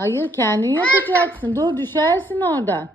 Hayır kendin yapacaksın. Dur düşersin oradan.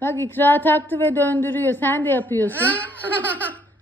Bak ikra taktı ve döndürüyor. Sen de yapıyorsun.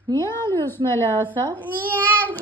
Niye ağlıyorsun Ali Asaf? Niye?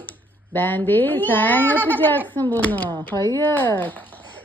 Ben değil sen yapacaksın bunu. Hayır.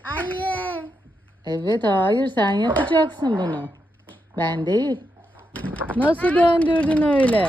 Hayır. Evet hayır sen yapacaksın bunu. Ben değil. Nasıl döndürdün öyle?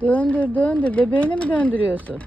Döndür döndür. Bebeğini mi döndürüyorsun?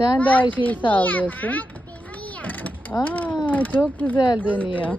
Sen de Ayşe'yi sallıyorsun. Aa çok güzel dönüyor.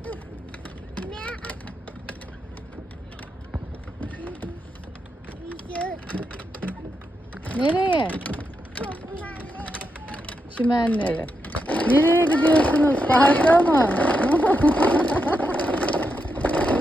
Nereye? Çimenlere. Nereye gidiyorsunuz? Parka mı?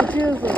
Uçuyorsun.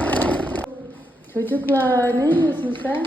Çocuklar ne yiyorsun sen?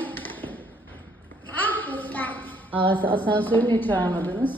Aa, asansörü niye çağırmadınız?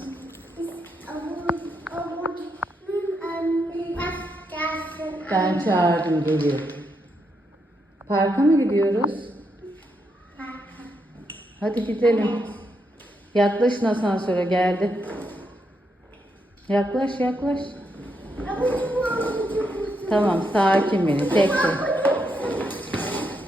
Ben çağırdım geliyor. Parka mı gidiyoruz? Hadi gidelim. Yaklaşın asansöre geldi. Yaklaş yaklaş. Tamam sakin beni tek tek.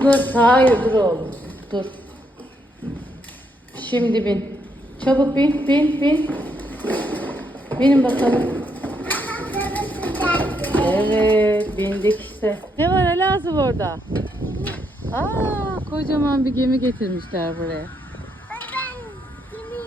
Dur hayır dur oğlum. Dur. Şimdi bin. Çabuk bin bin bin. Binin bakalım. Evet bindik işte. Ne var Elazığ orada? Aa kocaman bir gemi getirmişler buraya.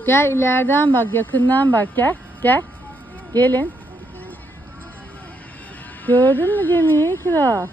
Gel ileriden bak yakından bak gel. Gel. Gelin. Gördün mü gemiyi Kira?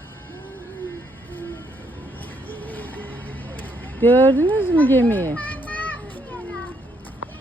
Gördünüz mü gemiyi?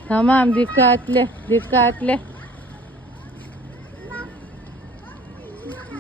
Tamam dikkatli, dikkatli.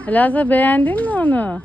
Laza beğendin mi onu?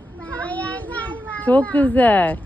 Çok güzel.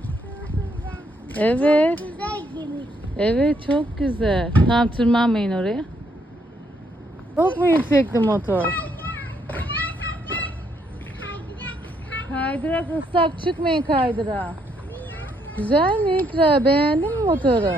Evet, evet çok güzel. Tamam tırmanmayın oraya. Çok mu yüksekti motor? Kaydırak ıslak çıkmayın kaydıra. Güzel mi İkra? Beğendin mi motoru?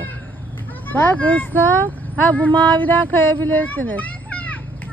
Bak ıslak. Ha bu maviden kayabilirsiniz.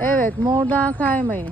Evet mordan kaymayın.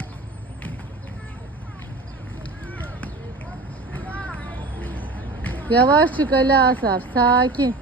Yavaş çık Ali Asaf. Sakin.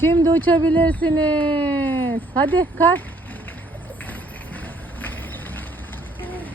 Şimdi uçabilirsiniz. Hadi kalk.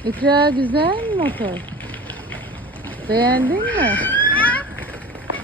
İkra güzel motor? Beğendin mi?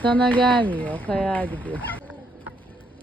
Sana gelmiyor. Kayağa gidiyor.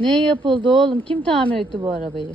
Ne yapıldı oğlum? Kim tamir etti bu arabayı?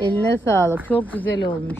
Eline sağlık. Çok güzel olmuş.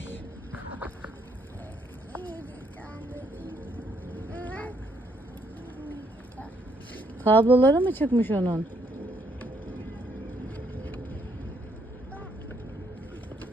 Kabloları mı çıkmış onun?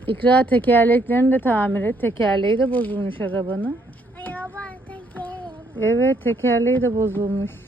İkra tekerleklerini de tamir et. Tekerleği de bozulmuş arabanın. Araba tekerim. Evet tekerleği de bozulmuş.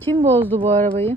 Kim bozdu bu arabayı?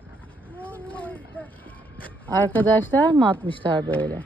Arkadaşlar mı atmışlar böyle?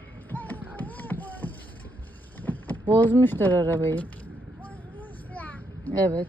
Bozmuşlar arabayı. Bozmuşlar. Evet.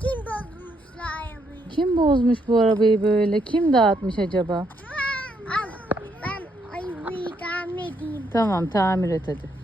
Kim bozmuşlar arabayı? Kim bozmuş bu arabayı böyle? Kim dağıtmış acaba? Al ben arabayı tamir edeyim. Tamam tamir et hadi.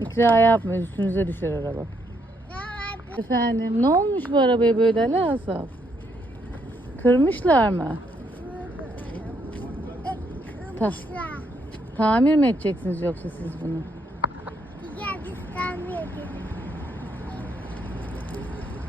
İkra yapma üstünüze düşer araba. Efendim ne olmuş bu arabaya böyle Ali Asaf? Kırmışlar mı? Ta-. Tamir mi edeceksiniz yoksa siz bunu? Gel biz tamir edelim.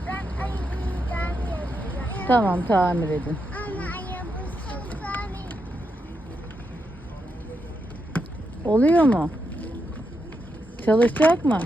Ben arabayı tamir edeceğim. Tamam tamir edin. Oluyor mu? Çalışacak mı?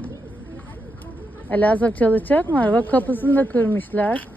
Elazığ çalışacak mı? Bak kapısını da kırmışlar.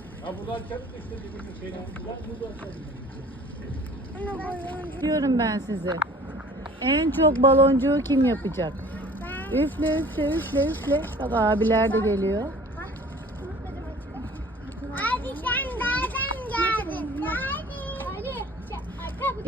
Onu baloncu. Diyorum ben size. En çok baloncuğu kim yapacak? Ben Üfle üfle üfle üfle. Bak abiler de geliyor. Hadi sen nereden geldin? Hadi.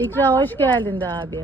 İkra hoş geldin de abi.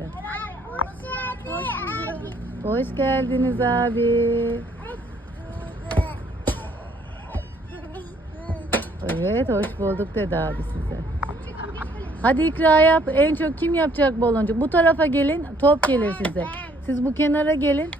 Hoş geldin abi. Hoş geldiniz abi. Evet hoş bulduk dedi abi size. Hadi ikra yap. En çok kim yapacak baloncuk? Bu tarafa gelin. Top gelir size. Siz bu kenara gelin.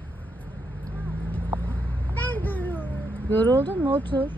Ben duruyorum. Yoruldun mu? Otur.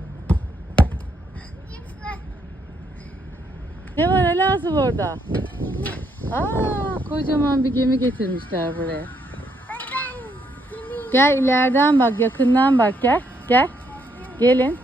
Ne var Elazığ orada? Aa, kocaman bir gemi getirmişler buraya. Gel ileriden bak, yakından bak gel. Gel. Gelin.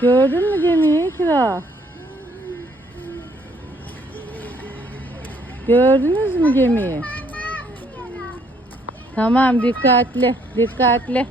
Gördün mü gemiyi Kira? Gördünüz mü gemiyi? Tamam dikkatli, dikkatli.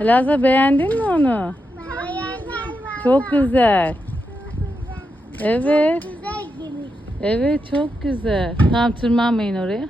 Laza beğendin mi onu? Çok güzel. Evet, Güzel gemi. evet çok güzel. Tamam tırmanmayın oraya.